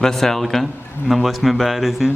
Веселка на 8 березі.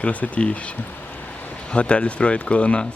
Красотіще. Готель строїть коло нас.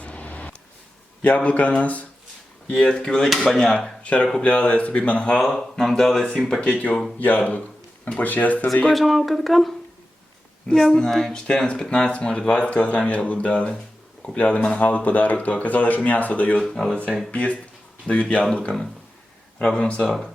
Яблука у нас. Є такий великий баняк. Вчора купляли собі мангал, нам дали 7 пакетів яблук. Ми почистили їх. Кожа мавка така. Не знаю, 14-15, може 20 кг яблук дали. Купляли мангал подарок, то казали, що м'ясо дають, але цей піст дають яблуками. Робимо сок.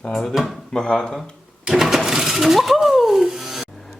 Ставили багато.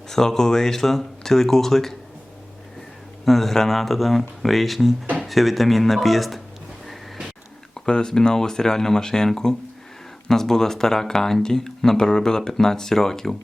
Соку вийшло, цілий кухлик. У нас граната там, вишні, все вітамін на піст. Купили собі нову стиральну машинку. У нас була стара канті, вона переробила 15 років.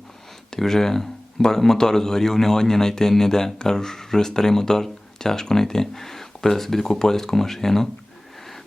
Ти вже мотор згорів, не годні знайти ніде. Кажу, що вже старий мотор, тяжко знайти. Купили собі таку польську машину.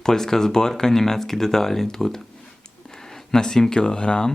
Польська зборка, німецькі деталі тут. На 7 кг.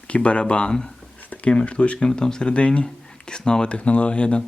Такий барабан з такими штучками там всередині. Якась технологія там.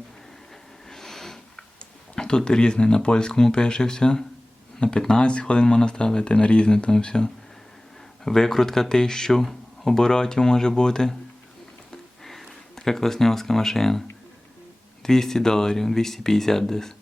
Тут різне на польському пише все. На 15 хвилин можна ставити, на різне там все. Викрутка 1000 оборотів може бути. Така класнявська машина. 200 доларів, 250 десь.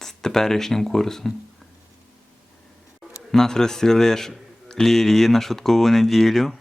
З теперішнім курсом. Нас розцвіли ж лілії на шуткову неділю.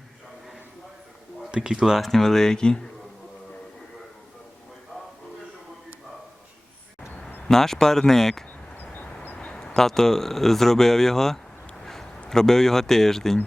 Такі класні великі. Наш парник. Тато зробив його. Робив його тиждень.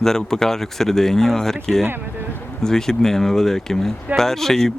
Зараз покажу як всередині огірки. З вихідними великими. Перший і,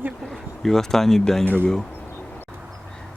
і в останній день робив.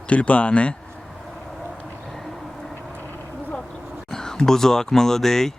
Тюльпани. Бузок молодий.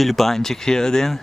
Тюльпанчик ще один.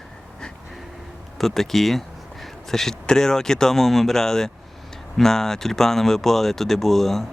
Тут такі. Це ще три роки тому ми брали на тюльпанове поле туди було.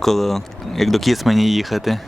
Коло, як до Кісмані їхати.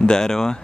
Дерево.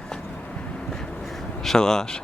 Шалаш.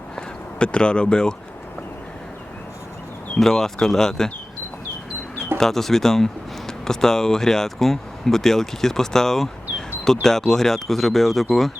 Петро робив. Дрова складати. Тато собі там поставив грядку, бутилки якісь поставив. Тут теплу грядку зробив таку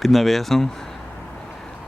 під навісом.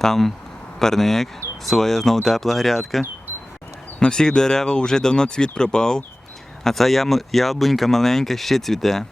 Там парник, своя знову тепла грядка. На всіх деревах вже давно цвіт пропав, а ця яблунька маленька ще цвіте.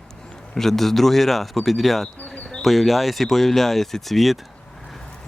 Вже другий раз попідряд. Появляється і появляється цвіт.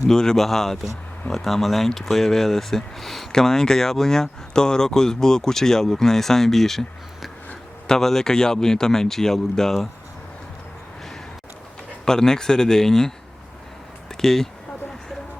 Дуже багато. От там маленькі появилися. Така маленька яблуня. Того року було куча яблук, в неї самі більше. Та велика яблуня, то менше яблук дала. Парник всередині. Такий.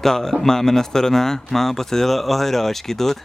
Та мамина сторона. Мама посадила огірочки тут.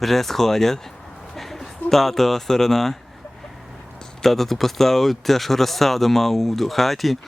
Вже сходять. Тато сторона. Тато тут поставив те, що розсаду мав у хаті.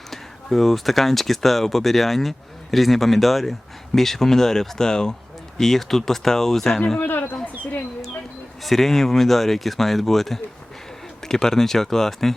В стаканчики ставив побірянні, різні помідори. Більше помідорів ставив. І їх тут поставив у землю. помідори там це сиреневі мають бути. Сирені помідори якісь мають бути. Такий парничок класний.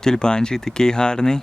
Тюльпанчик такий гарний.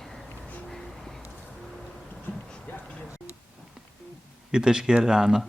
І тачки рано.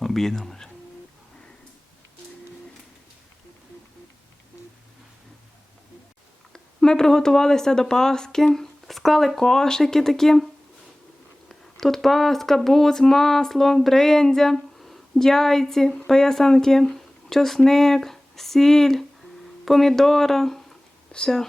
Обідом вже. Ми приготувалися до Пасхи, склали кошики такі. Тут паска, буц, масло, бринзя, яйці, паясанки, чосник, сіль, помідора. Все.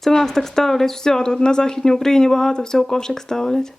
Це в нас так ставлять все. Тут на Західній Україні багато всього кошик ставлять.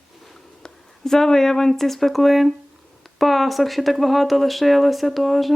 Завиванці спекли. Пасок ще так багато лишилося теж.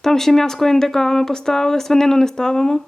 Там ще м'яско індиками поставили, свинину не ставимо.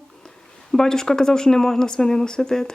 Батюшка казав, що не можна свинину святити.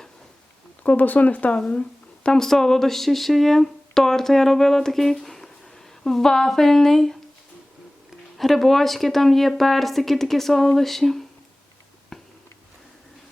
Колбасу не ставили. Там солодощі ще є. Торт я робила такий вафельний. Грибочки там є, персики такі солодощі.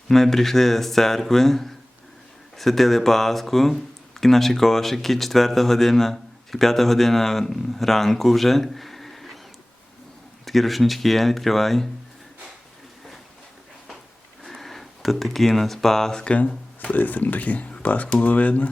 Ми прийшли з церкви, святили Пасху, такі наші кошики, 4 година, 5 година ранку вже. Такі рушнички є, відкривай. Тут такі у нас сторони такі Пасху було видно.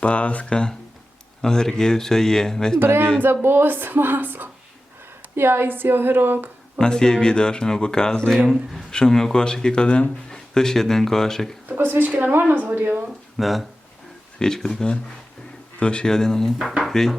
Пасха. Огірки, все є. Весь. Бренза, бос, масло, яйці, огірок. У нас є відео, що ми показуємо, що ми в кошики кладемо. Тут ще один кошик. Тако свічки нормально згоріло? Да. Свічка така. Тут ще один ну, відкрий.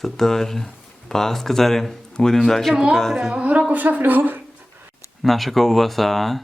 Тут теж. Паска зараз. Будемо далі показувати. року в шафлю. Наша ковбаса.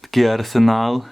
Такий арсенал.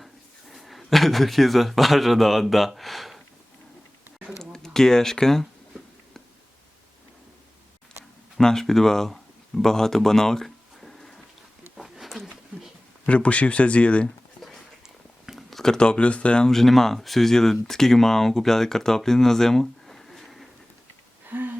Такий запажено, да. Кешка. Наш підвал. Багато банок. Вже пошився з'їли. Картоплю стояв, вже нема. Всю з'їли. Скільки мама купляли картоплі на зиму.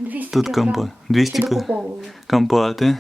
200 Тут компот. 200 Ще кг. компоти.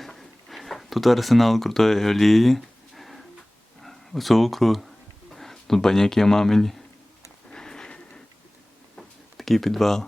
Тут арсенал крутої олії. Цукру. Тут баняки мамині. Такий підвал.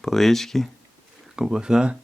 Полички. Ковбаса.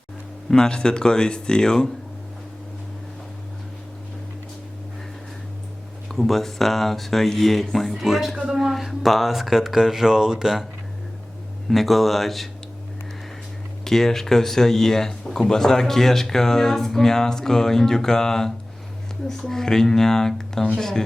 Наш святковий стіл. Ковбаса, все є, як має бути. Домашня. Паска така жовта. Николач. Кешка, все є. Кубаса, кешка, М'яско. м'яско, індюка, хріняк, там всі.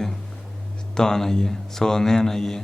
Тона є, солонина є.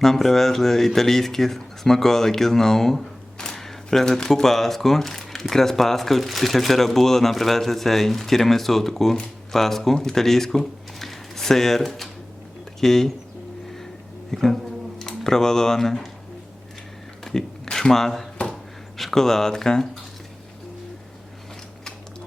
Нам привезли італійські смаколики знову. Привезли таку паску. Якраз паска, ще вчора була, нам привезли цей тірамісу таку паску італійську. Сир такий. Він? Шмат. Шоколадка.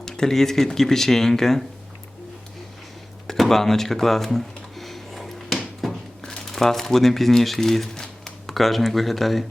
Італійська такі печенька. Така баночка класна. Паску будемо пізніше їсти. Покажемо, як виглядає.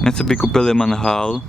Ми собі купили мангал.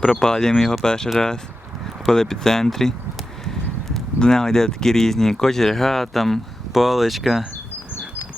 Пропалюємо його перший раз. Купили в епіцентрі. До нього йде такі різні кочерга, там поличка.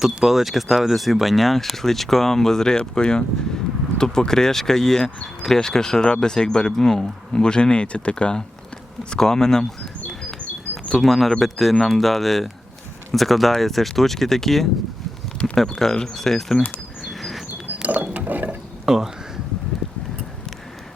Тут поличка ставити свій баняк з шашличком або з рибкою. Тут покришка є. Кришка, що робиться як барб... ну, бужениця така з коменом. Тут можна робити, нам дали, закладаються штучки такі. Я покажу з цієї. О.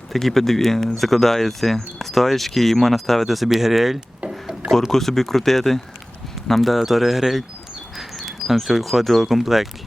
Такі закладаються стоечки і можна ставити собі гриль, курку собі крутити. Нам дали теж. Там все входило в комплекті.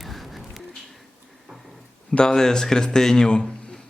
Дали з хрестинів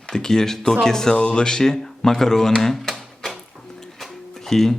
такі штуки Соус. солодощі, макарони. Такі.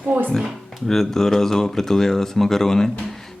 Вкусні. Вже до розово притулилися макарони.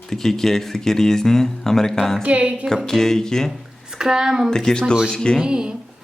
Такі кексики різні, американські. Капкейки. Капкейки. З кремом. Такі штучки.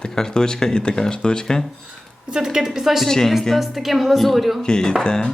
Така штучка і така штучка. І Це таке пісочне Печеньки. тісто з таким глазур'ю. І, і це.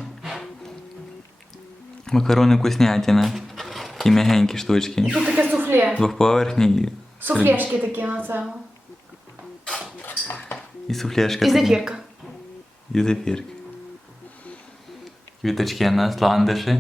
Макарони вкуснятина. Такі м'ягенькі штучки. Тут таке суфле. Двохповерхні і Суфлешки такі на цьому. І суфлешка. І зефірка. І зефірки. Квіточки на ландиші.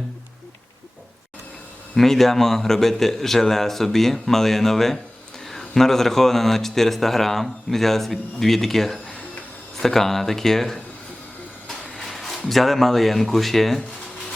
Ми йдемо робити желе собі малинове. Воно розраховано на 400 грам. Ми взяли собі дві таких стакана таких. Взяли малинку ще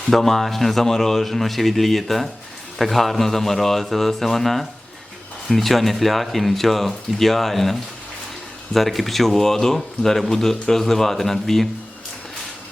домашню, заморожену ще від літа. Так гарно заморозилася вона. Нічого не фляки, нічого ідеально. Зараз кипячу воду, зараз буду розливати на дві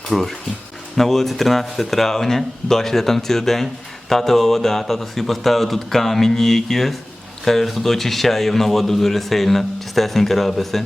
кружки. На вулиці 13 травня, дощ іде там цілий день. Татова вода, тато собі поставив тут камені якісь. Каже, що тут очищає воно воду дуже сильно, чистесенько робиться.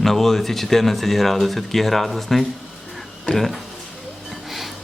На вулиці 14 градусів, такий градусний.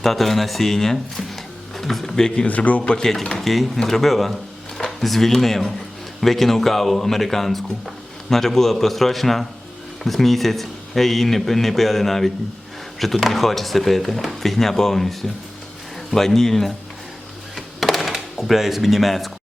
Татове насіння. Зробив пакетик такий, не зробив, а звільнив. Викинув каву американську. Вона вже була прострочена десь місяць, я її не, не пили навіть. Вже тут не хочеться пити. Фігня повністю. Ванільна. Купляю собі німецьку.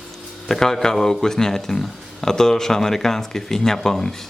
Така кава вкуснятина. А то, що американська фігня повністю.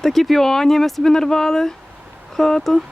Такі піоні ми собі нарвали хату.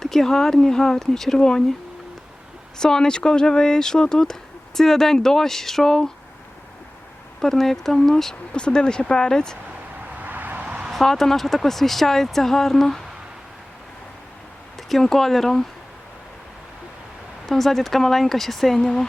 Такі гарні, гарні, червоні. Сонечко вже вийшло тут. Цілий день дощ йшов. Парник там наш. Посадили ще перець. Хата наша так освіщається гарно. Таким кольором. Там ззаді така маленька ще синява.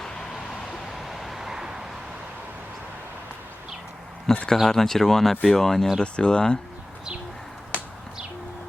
У нас така гарна червона піонія розцвіла.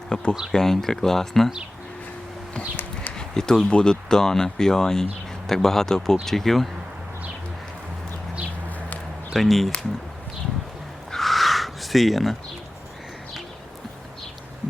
Така пухенька, класна. І тут будуть тони піоні. Так багато пупчиків. Тонісна. Сіяна.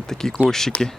Такі кущики.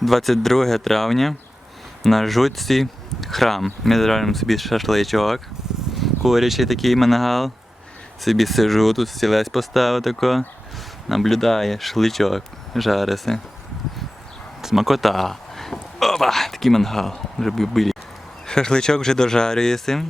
22 травня на жутці храм. Ми зробимо собі шашличок. Курячий такий мангал. Собі сижу, тут стілець поставив тако. Наблюдає шличок, жариться. Смакота. Опа! Такий мангал. Вже били. Шашличок вже дожарюється.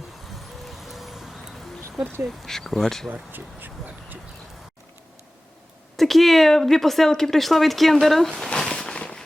Шкварчить. Шквач. Такі дві посилки прийшло від кіндера.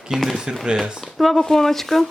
Кіндер сюрприз. Два пакуночка.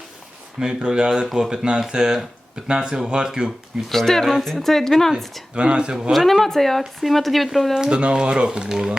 Ми відправляли по 15, 15 обгортків відправляється. 14, це 12. 12 Вже обгортків. нема цієї акції, ми тоді відправляли. До Нового року було.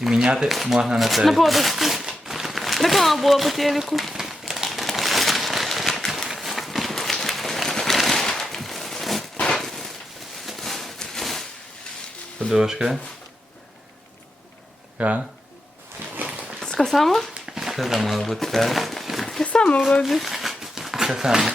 І міняти можна на це. На подушку. Реклама була по телеку. Подушка. Така. Така сама? Це там мало бути так. Така сама вроді. Це саме.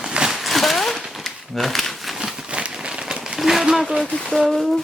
Да? Да? Дві однакові поставили.